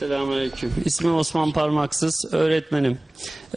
Selamünaleyküm. İsmim Osman Parmaksız, öğretmenim.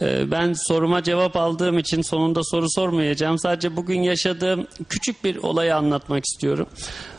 Ee, Ben soruma cevap aldığım için sonunda soru sormayacağım. Sadece bugün yaşadığım küçük bir olayı anlatmak istiyorum.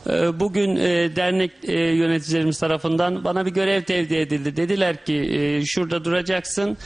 Ee, Bugün e, dernek e, yöneticilerimiz tarafından bana bir görev tevdi edildi. Dediler ki e, şurada duracaksın.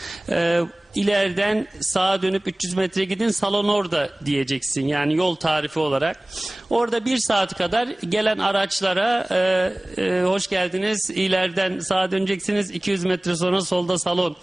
İleriden sağa dönüp 300 metre gidin salon orada diyeceksin. Yani yol tarifi olarak. Orada bir saat kadar gelen araçlara e, e, hoş geldiniz. İleriden sağa döneceksiniz. 200 metre sonra solda salon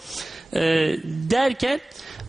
e, derken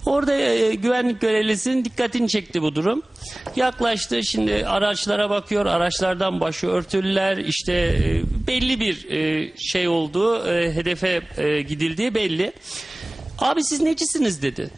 Orada e, güvenlik görevlisinin dikkatini çekti bu durum. Yaklaştı şimdi araçlara bakıyor. Araçlardan başı örtüller işte e, belli bir e, şey olduğu e, hedefe e, gidildiği belli. Abi siz necisiniz dedi.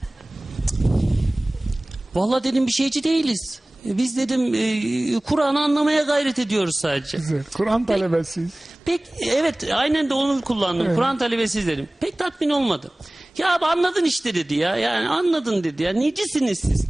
Vallahi dedim bir şeyci değiliz. Biz dedim e, Kur'an'ı anlamaya gayret ediyoruz sadece. Güzel. Kur'an talebesiyiz. Pek evet aynen de onu kullandım. Evet. Kur'an talebesiz dedim. Pek tatmin olmadı. Ya abi anladın işte dedi ya. Yani anladın dedi ya. Necisiniz siz?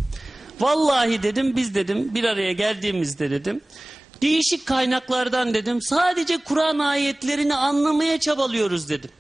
Vallahi dedim biz dedim bir araya geldiğimizde dedim. Değişik kaynaklardan dedim. Sadece Kur'an ayetlerini anlamaya çabalıyoruz dedim.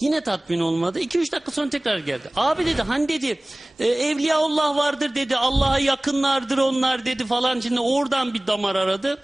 Yine tatmin olmadı. 2-3 dakika sonra tekrar geldi. Abi dedi hani dedi e, Evliyaullah vardır dedi. Allah'a yakınlardır onlar dedi falan. Şimdi oradan bir damar aradı.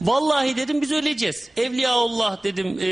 Vallahi dedim biz öleceğiz. Evliyaullah dedim e,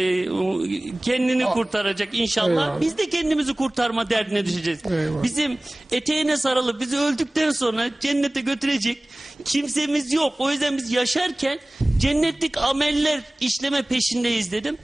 kendini kurtaracak inşallah. Eyvallah. Biz de kendimizi kurtarma derdine düşeceğiz. Eyvallah. Bizim eteğine sarılıp bizi öldükten sonra cennete götürecek kimsemiz yok. O yüzden biz yaşarken cennetlik ameller işleme peşindeyiz dedim.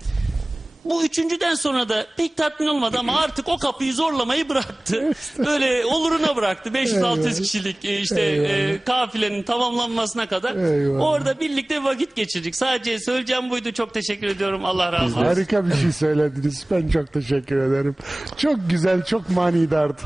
Bu üçüncüden sonra da pek tatmin olmadı ama artık o kapıyı zorlamayı bıraktı. Böyle oluruna bıraktı. 500-600 Eyvallah. kişilik e, işte e, kafilenin tamamlanmasına kadar. Eyvallah. Orada birlikte vakit geçirdik. Sadece söyleyeceğim buydu. Çok teşekkür ediyorum. Allah razı olsun. Harika bir şey söylediniz. Ben çok teşekkür ederim. Çok güzel, çok manidardı.